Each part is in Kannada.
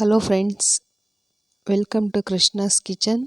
Hello friends welcome to Krishna's kitchen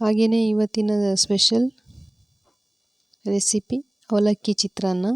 ಹಾಗೆಯೇ ಇವತ್ತಿನ ಸ್ಪೆಷಲ್ ರೆಸಿಪಿ ಅವಲಕ್ಕಿ ಚಿತ್ರಾನ್ನ.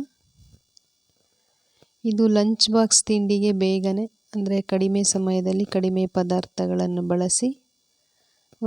ಇದು ಲಂಚ್ ಬಾಕ್ಸ್ ತಿಂಡಿಗೆ ಬೇಗನೆ, ಅಂದರೆ ಕಡಿಮೆ ಸಮಯದಲ್ಲಿ ಕಡಿಮೆ ಪದಾರ್ಥಗಳನ್ನು ಬಳಸಿ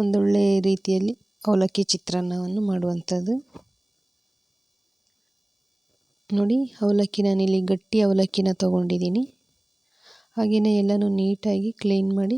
ಒಂದೊಳ್ಳೆ ರೀತಿಯಲ್ಲಿ ಅವಲಕ್ಕಿ ಚಿತ್ರಾನ್ನವನ್ನು ಮಾಡುವಂಥದ್ದು. ನೋಡಿ ಅವಲಕ್ಕಿ ನಾನಿಲ್ಲಿ ಗಟ್ಟಿ ಅವಲಕ್ಕಿನ ತೊಗೊಂಡಿದ್ದೀನಿ. ಹಾಗೆಯೇ ಎಲ್ಲನೂ ನೀಟಾಗಿ ಕ್ಲೀನ್ ಮಾಡಿ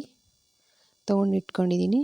ತೊಗೊಂಡು ಇಟ್ಕೊಂಡಿದ್ದೀನಿ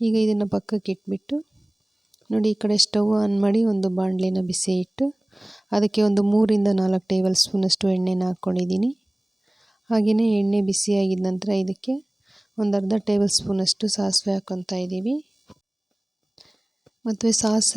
ಈಗ ಇದನ್ನು ಪಕ್ಕಕ್ಕೆ ಇಟ್ಬಿಟ್ಟು ನೋಡಿ, ಈ ಕಡೆ ಸ್ಟವ್ ಆನ್ ಮಾಡಿ ಒಂದು ಬಾಣಲೆನ ಬಿಸಿ ಇಟ್ಟು ಅದಕ್ಕೆ ಒಂದು ಮೂರಿಂದ ನಾಲ್ಕು ಟೇಬಲ್ ಸ್ಪೂನಷ್ಟು ಎಣ್ಣೆನ ಹಾಕ್ಕೊಂಡಿದ್ದೀನಿ ಹಾಗೆಯೇ ಎಣ್ಣೆ ಬಿಸಿಯಾಗಿದ ನಂತರ ಇದಕ್ಕೆ ಒಂದು ಅರ್ಧ ಟೇಬಲ್ ಸ್ಪೂನಷ್ಟು ಸಾಸಿವೆ ಹಾಕ್ಕೊತಾ ಇದ್ದೀವಿ ಮತ್ತು ಸಾಸ್,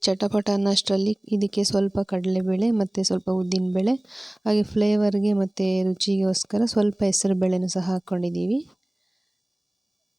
ಚಟಪಟ ಅನ್ನೋಷ್ಟರಲ್ಲಿ ಇದಕ್ಕೆ ಸ್ವಲ್ಪ ಕಡಲೆಬೇಳೆ ಮತ್ತು ಸ್ವಲ್ಪ ಉದ್ದಿನಬೇಳೆ ಹಾಗೆ ಫ್ಲೇವರ್ಗೆ ಮತ್ತು ರುಚಿಗೋಸ್ಕರ ಸ್ವಲ್ಪ ಹೆಸರು ಬೇಳೆನೂ ಸಹ ಹಾಕ್ಕೊಂಡಿದ್ದೀವಿ.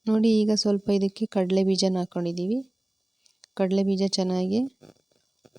ನೋಡಿ ಈಗ ಸ್ವಲ್ಪ ಇದಕ್ಕೆ ಕಡಲೆ ಬೀಜನ ಹಾಕ್ಕೊಂಡಿದ್ದೀವಿ. ಕಡಲೆ ಬೀಜ ಚೆನ್ನಾಗಿ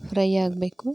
ಫ್ರೈ ಆಗಬೇಕು.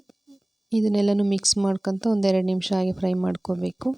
ಇದನ್ನೆಲ್ಲನೂ ಮಿಕ್ಸ್ ಮಾಡ್ಕೊತ ಒಂದೆರಡು ನಿಮಿಷ ಹಾಗೆ ಫ್ರೈ ಮಾಡ್ಕೋಬೇಕು.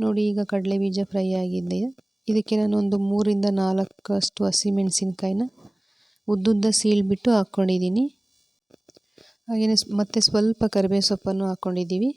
ನೋಡಿ ಈಗ ಕಡಲೆ ಬೀಜ ಫ್ರೈ ಆಗಿದೆ ಇದಕ್ಕೆ ನಾನು ಒಂದು ಮೂರಿಂದ ನಾಲ್ಕಷ್ಟು ಹಸಿಮೆಣಸಿನ್ಕಾಯಿನ ಉದ್ದುದ್ದ ಸೀಳ್ಬಿಟ್ಟು ಹಾಕ್ಕೊಂಡಿದ್ದೀನಿ. ಹಾಗೆಯೇ ಮತ್ತೆ ಸ್ವಲ್ಪ ಕರಿಬೇವು ಸೊಪ್ಪನ್ನು ಹಾಕ್ಕೊಂಡಿದ್ದೀವಿ.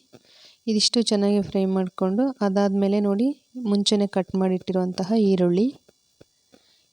ಇದಿಷ್ಟು ಚೆನ್ನಾಗಿ ಫ್ರೈ ಮಾಡಿಕೊಂಡು ಅದಾದಮೇಲೆ ನೋಡಿ ಮುಂಚೆನೇ ಕಟ್ ಮಾಡಿಟ್ಟಿರುವಂತಹ ಈರುಳ್ಳಿ.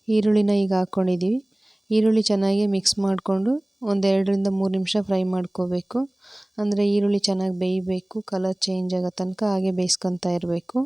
ಈರುಳ್ಳಿನ ಈಗ ಹಾಕ್ಕೊಂಡಿದ್ದೀವಿ. ಈರುಳ್ಳಿ ಚೆನ್ನಾಗಿ ಮಿಕ್ಸ್ ಮಾಡಿಕೊಂಡು ಒಂದೆರಡರಿಂದ ಮೂರು ನಿಮಿಷ ಫ್ರೈ ಮಾಡ್ಕೋಬೇಕು. ಅಂದರೆ ಈರುಳ್ಳಿ ಚೆನ್ನಾಗಿ ಬೇಯಬೇಕು, ಕಲರ್ ಚೇಂಜ್ ಆಗೋ ತನಕ ಹಾಗೆ ಬೇಯಿಸ್ಕೊತಾ ಇರಬೇಕು.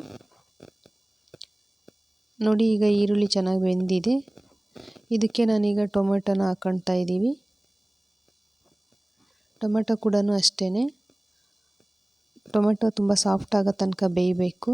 ನೋಡಿ ಈಗ ಈರುಳ್ಳಿ ಚೆನ್ನಾಗಿ ಬೆಂದಿದೆ. ಇದಕ್ಕೆ ನಾನೀಗ ಟೊಮೆಟೊನ ಹಾಕೊಳ್ತಾ ಇದ್ದೀವಿ. ಟೊಮೆಟೊ ಕೂಡ ಅಷ್ಟೇ ಟೊಮೆಟೊ ತುಂಬ ಸಾಫ್ಟ್ ಆಗೋ ತನಕ ಬೇಯಬೇಕು.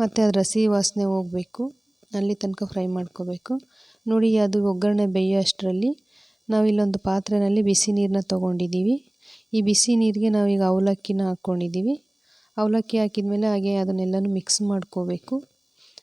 ಮತ್ತು ಅದು ಹಸಿ ವಾಸನೆ ಹೋಗಬೇಕು. ಅಲ್ಲಿ ತನಕ ಫ್ರೈ ಮಾಡ್ಕೋಬೇಕು. ನೋಡಿ, ಅದು ಒಗ್ಗರಣೆ ಬೇಯೋ ಅಷ್ಟರಲ್ಲಿ ನಾವಿಲ್ಲೊಂದು ಪಾತ್ರೆಯಲ್ಲಿ ಬಿಸಿ ನೀರನ್ನ ತೊಗೊಂಡಿದ್ದೀವಿ. ಈ ಬಿಸಿ ನೀರಿಗೆ ನಾವೀಗ ಅವಲಕ್ಕಿನ ಹಾಕ್ಕೊಂಡಿದ್ದೀವಿ ಅವಲಕ್ಕಿ ಹಾಕಿದ ಮೇಲೆ ಹಾಗೆ ಅದನ್ನೆಲ್ಲನೂ ಮಿಕ್ಸ್ ಮಾಡ್ಕೋಬೇಕು.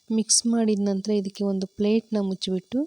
ಮಿಕ್ಸ್ ಮಾಡಿದ ನಂತರ ಇದಕ್ಕೆ ಒಂದು ಪ್ಲೇಟ್ನ ಮುಚ್ಚಿಬಿಟ್ಟು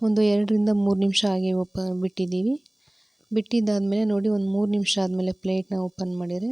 ಒಂದು ಎರಡರಿಂದ ಮೂರು ನಿಮಿಷ ಹಾಗೆ ಓಪ ಬಿಟ್ಟಿದ್ದೀವಿ. ಬಿಟ್ಟಿದ್ದಾದಮೇಲೆ ನೋಡಿ ಒಂದು ಮೂರು ನಿಮಿಷ ಆದಮೇಲೆ ಪ್ಲೇಟ್ನ ಓಪನ್ ಮಾಡಿದರೆ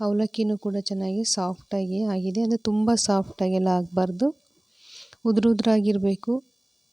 ಅವಲಕ್ಕಿನೂ ಕೂಡ ಚೆನ್ನಾಗಿ ಸಾಫ್ಟಾಗಿ ಆಗಿದೆ. ಅಂದರೆ ತುಂಬ ಸಾಫ್ಟಾಗೆಲ್ಲ ಆಗಬಾರ್ದು. ಉದುರುದ್ರಾಗಿರಬೇಕು,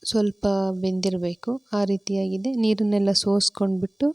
ಸ್ವಲ್ಪ ಬೆಂದಿರಬೇಕು, ಆ ರೀತಿಯಾಗಿದೆ ನೀರನ್ನೆಲ್ಲ ಸೋಸ್ಕೊಂಡ್ಬಿಟ್ಟು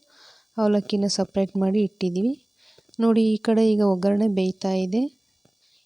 ಅವಲಕ್ಕಿನ ಸಪ್ರೇಟ್ ಮಾಡಿ ಇಟ್ಟಿದ್ದೀವಿ. ನೋಡಿ ಈ ಕಡೆ ಈಗ ಒಗ್ಗರಣೆ ಬೇಯ್ತಾ ಇದೆ.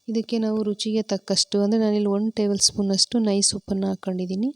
ಇದಕ್ಕೆ ನಾವು ರುಚಿಗೆ ತಕ್ಕಷ್ಟು, ಅಂದರೆ ನಾನಿಲ್ಲಿ ಒಂದು ಟೇಬಲ್ ಸ್ಪೂನಷ್ಟು ನೈಸ್ ಉಪ್ಪನ್ನು ಹಾಕ್ಕೊಂಡಿದ್ದೀನಿ.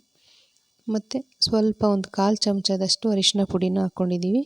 ಮತ್ತು ಸ್ವಲ್ಪ ಒಂದು ಕಾಲು ಚಮಚದಷ್ಟು ಅರಿಶಿನ ಪುಡಿನ ಹಾಕ್ಕೊಂಡಿದ್ದೀವಿ.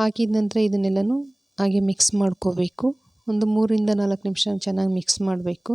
ಹಾಕಿದ ನಂತರ ಇದನ್ನೆಲ್ಲನೂ ಹಾಗೆ ಮಿಕ್ಸ್ ಮಾಡ್ಕೋಬೇಕು. ಒಂದು ಮೂರಿಂದ ನಾಲ್ಕು ನಿಮಿಷ ಚೆನ್ನಾಗಿ ಮಿಕ್ಸ್ ಮಾಡಬೇಕು.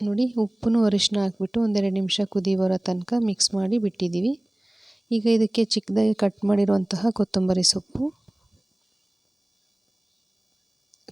ನೋಡಿ ಉಪ್ಪು ಅರಿಶಿನ ಹಾಕ್ಬಿಟ್ಟು ಒಂದೆರಡು ನಿಮಿಷ ಕುದಿ ಬರೋ ತನಕ ಮಿಕ್ಸ್ ಮಾಡಿ ಬಿಟ್ಟಿದ್ದೀವಿ. ಈಗ ಇದಕ್ಕೆ ಚಿಕ್ಕದಾಗಿ ಕಟ್ ಮಾಡಿರುವಂತಹ ಕೊತ್ತಂಬರಿ ಸೊಪ್ಪು.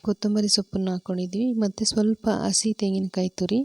ಕೊತ್ತಂಬರಿ ಸೊಪ್ಪನ್ನು ಹಾಕ್ಕೊಂಡಿದ್ದೀವಿ ಮತ್ತು ಸ್ವಲ್ಪ ಹಸಿ ತೆಂಗಿನಕಾಯಿ ತುರಿ,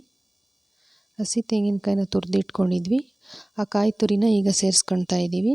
ಹಸಿ ತೆಂಗಿನಕಾಯಿನ ತುರಿದಿಟ್ಕೊಂಡಿದ್ವಿ. ಆ ಕಾಯಿ ತುರಿನ ಈಗ ಸೇರಿಸ್ಕೊಳ್ತಾ ಇದ್ದೀವಿ.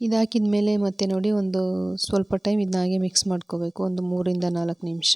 ಇದಾಕಿದ ಮೇಲೆ ಮತ್ತೆ ನೋಡಿ ಒಂದು ಸ್ವಲ್ಪ ಟೈಮ್ ಇದನ್ನ ಹಾಗೆ ಮಿಕ್ಸ್ ಮಾಡ್ಕೋಬೇಕು. ಒಂದು ಮೂರಿಂದ ನಾಲ್ಕು ನಿಮಿಷ.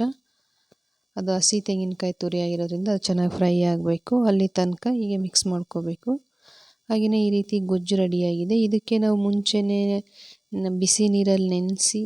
ಅದು ಹಸಿ ತೆಂಗಿನಕಾಯಿ ತುರಿ ಆಗಿರೋದ್ರಿಂದ ಅದು ಚೆನ್ನಾಗಿ ಫ್ರೈ ಆಗಬೇಕು. ಅಲ್ಲಿ ತನಕ ಹೀಗೆ ಮಿಕ್ಸ್ ಮಾಡ್ಕೋಬೇಕು. ಹಾಗೆಯೇ ಈ ರೀತಿ ಗೊಜ್ಜು ರೆಡಿಯಾಗಿದೆ ಇದಕ್ಕೆ ನಾವು ಮುಂಚೆನೇ ಬಿಸಿ ನೀರಲ್ಲಿ ನೆನೆಸಿ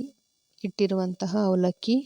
ಇಟ್ಟಿರುವಂತಹ ಅವಲಕ್ಕಿ.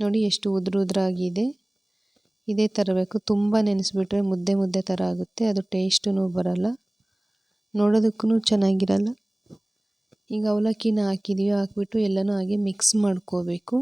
ನೋಡಿ ಎಷ್ಟು ಉದುರು ಉದ್ರಾಗಿದೆ. ಇದೇ ತರಬೇಕು. ತುಂಬ ನೆನೆಸ್ಬಿಟ್ರೆ ಮುದ್ದೆ ಮುದ್ದೆ ಥರ ಆಗುತ್ತೆ. ಅದು ಟೇಸ್ಟೂ ಬರಲ್ಲ. ನೋಡೋದಕ್ಕೂ ಚೆನ್ನಾಗಿರಲ್ಲ. ಈಗ ಅವಲಕ್ಕಿನ ಹಾಕಿದೀವಿ. ಹಾಕ್ಬಿಟ್ಟು ಎಲ್ಲನೂ ಹಾಗೆ ಮಿಕ್ಸ್ ಮಾಡ್ಕೋಬೇಕು.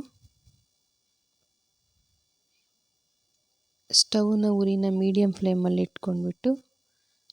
ಸ್ಟವ್ನ ಉರಿನ ಮೀಡಿಯಮ್ ಫ್ಲೇಮಲ್ಲಿ ಇಟ್ಕೊಂಡ್ಬಿಟ್ಟು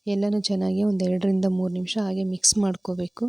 ಎಲ್ಲನೂ ಚೆನ್ನಾಗಿ ಒಂದು ಎರಡರಿಂದ ಮೂರು ನಿಮಿಷ ಹಾಗೆ ಮಿಕ್ಸ್ ಮಾಡ್ಕೋಬೇಕು.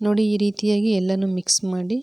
ನೋಡಿ ಈ ರೀತಿಯಾಗಿ ಎಲ್ಲನೂ ಮಿಕ್ಸ್ ಮಾಡಿ.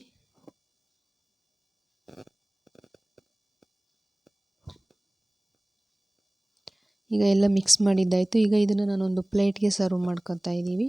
ಈಗ ಎಲ್ಲ ಮಿಕ್ಸ್ ಮಾಡಿದ್ದಾಯಿತು. ಈಗ ಇದನ್ನು ನಾನೊಂದು ಪ್ಲೇಟ್ಗೆ ಸರ್ವ್ ಮಾಡ್ಕೊತಾ ಇದ್ದೀವಿ.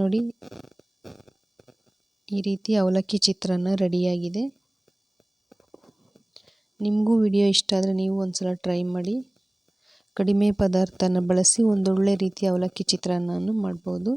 ನೋಡಿ, ಈ ರೀತಿ ಅವಲಕ್ಕಿ ಚಿತ್ರಾನ್ನ ರೆಡಿಯಾಗಿದೆ. ನಿಮಗೂ ವಿಡಿಯೋ ಇಷ್ಟ ಆದರೆ ನೀವು ಒಂದು ಸಲ ಟ್ರೈ ಮಾಡಿ. ಕಡಿಮೆ ಪದಾರ್ಥನ ಬಳಸಿ ಒಂದೊಳ್ಳೆ ರೀತಿಯ ಅವಲಕ್ಕಿ ಚಿತ್ರಾನ್ನವನ್ನು ಮಾಡ್ಬೋದು.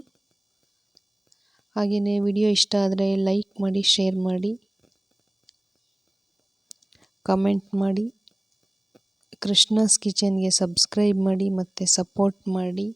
ಹಾಗೆಯೇ ವಿಡಿಯೋ ಇಷ್ಟ ಆದರೆ ಲೈಕ್ ಮಾಡಿ, ಶೇರ್ ಮಾಡಿ, ಕಮೆಂಟ್ ಮಾಡಿ, ಕೃಷ್ಣಸ್ ಕಿಚನ್ಗೆ ಸಬ್ಸ್ಕ್ರೈಬ್ ಮಾಡಿ ಮತ್ತು ಸಪೋರ್ಟ್ ಮಾಡಿ.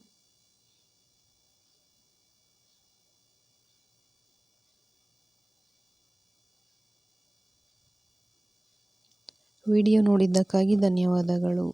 ವಿಡಿಯೋ ನೋಡಿದ್ದಕ್ಕಾಗಿ ಧನ್ಯವಾದಗಳು.